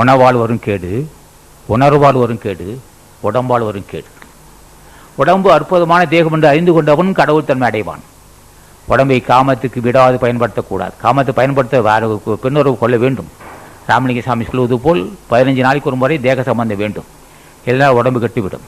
உணவால் வரும் கேடு உணர்வால் வரும் கேடு உடம்பால் வரும் கேடு. உடம்பு அற்புதமான தேகம் என்று அறிந்து கொண்டவன் கடவுள் தன்மை அடைவான். உடம்பை காமத்துக்கு விடாது பயன்படுத்தக்கூடாது. காமத்தை பயன்படுத்த வேறு பெண்ணுறவு கொள்ள வேண்டும். ராமலிங்க சாமி சொல்வது போல் பதினஞ்சு நாளைக்கு ஒரு முறை தேக சம்பந்தம் வேண்டும். இல்லைனா உடம்பு கட்டிவிடும்.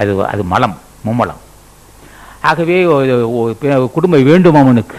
அது அது மலம் மும்மலம். ஆகவே குடும்பம் வேண்டும் அவனுக்கு?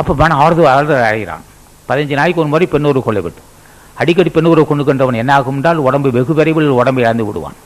அப்போ மன ஆறுதல் ஆறுதல் அடைகிறான். பதினஞ்சு நாளைக்கு ஒரு முறை பெண்ணுறவு கொள்ள வேண்டும். அடிக்கடி பெண்ணுறவு கொண்டு கொண்டவன் என்ன என்றால் உடம்பு வெகு விரைவில் உடம்பை இழந்து விடுவான்.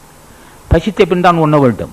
பசித்த பின் தான் உண்ண வேண்டும்.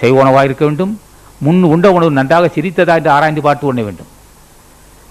செய் உணவாக இருக்க வேண்டும். முன் உண்ட உணவு நன்றாக சிரித்ததா என்று ஆராய்ந்து பார்த்து உண்ண வேண்டும்.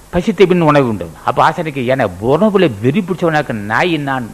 பசித்த பின் உணவு வேண்டும் அப்போ ஆசனைக்கு என உணவுல வெறி பிடிச்சவனாக்க நாய் நான்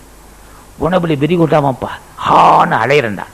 உணவுல வெறி கொண்டாமப்பா? ஹான்னு அலையிறேன்டா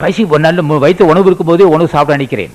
பசி நல்ல வைத்த உணவு இருக்கும்போதே உணவு சாப்பிட நினைக்கிறேன்.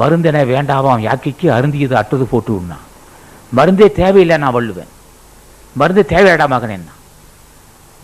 மருந்தென வேண்டாமாம். யாக்கைக்கு அருந்தியது அட்டது போட்டு உண்ணா. மருந்தே தேவையில்லை நான் வள்ளுவேன். மருந்து தேவையில்லடா மகனேன் என்ன?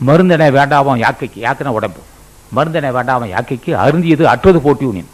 மருந்தென யாக்கைக்கு யாக்கின உடம்பு. மருந்தனை வேண்டாமாம் யாக்கைக்கு அருந்தியது அற்றது போட்டி உனின்.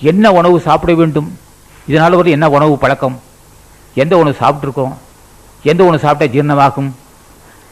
என்ன உணவு சாப்பிட வேண்டும்? இதனால் ஒரு என்ன உணவு பழக்கம்? எந்த உணவு சாப்பிட்ருக்கோம் எந்த உணவு சாப்பிட்டா ஜீர்ணமாகும்?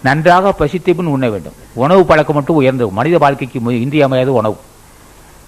நன்றாக பசித்த உண்ண வேண்டும். உணவு பழக்கம் மட்டும் உயர்ந்தது. மனித வாழ்க்கைக்கு மு- இன்றியமையாத உணவு.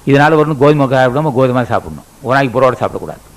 இதனால் வரணும் கோதுமை சாப்பிடாம கோதுமை சாப்பிடணும். ஒரு நாளைக்கு புரோட்டா சாப்பிடக்கூடாது.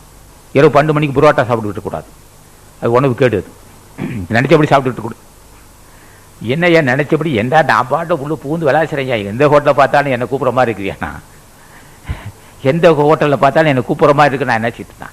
இரவு பன்னெண்டு மணிக்கு புரோட்டா சாப்பிட்டு கூடாது அது உணவு கேட்டுது நினச்சபடி சாப்பிட்டுட்டு கொடு. என்ன ஏன் நினைச்சபடி எந்த நான் பாட்டை உள்ளே பூந்து விளாசுறேன் எந்த ஹோட்டலில் பார்த்தாலும் என்னை கூப்பிட்ற மாதிரி இருக்கிறியா எந்த ஹோட்டலில் பார்த்தாலும் என்னை கூப்பிட்ற மாதிரி இருக்கு நான் நினச்சிட்டு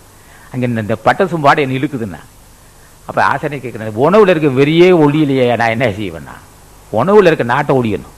அங்கே இந்த- இந்த பட்டசும் பாடு என்னை இழுக்குதுண்ணா அப்போ ஆசனை கேட்குறேன் உணவில் இருக்க வெறியே ஒளியிலையே? நான் என்ன செய்வேண்ணா உணவில் இருக்க நாட்டை ஒழியணும்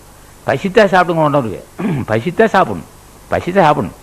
பசித்தா சாப்பிடுங்க உணவு பசித்தா சாப்பிடணும். பசித்தா சாப்பிடணும்.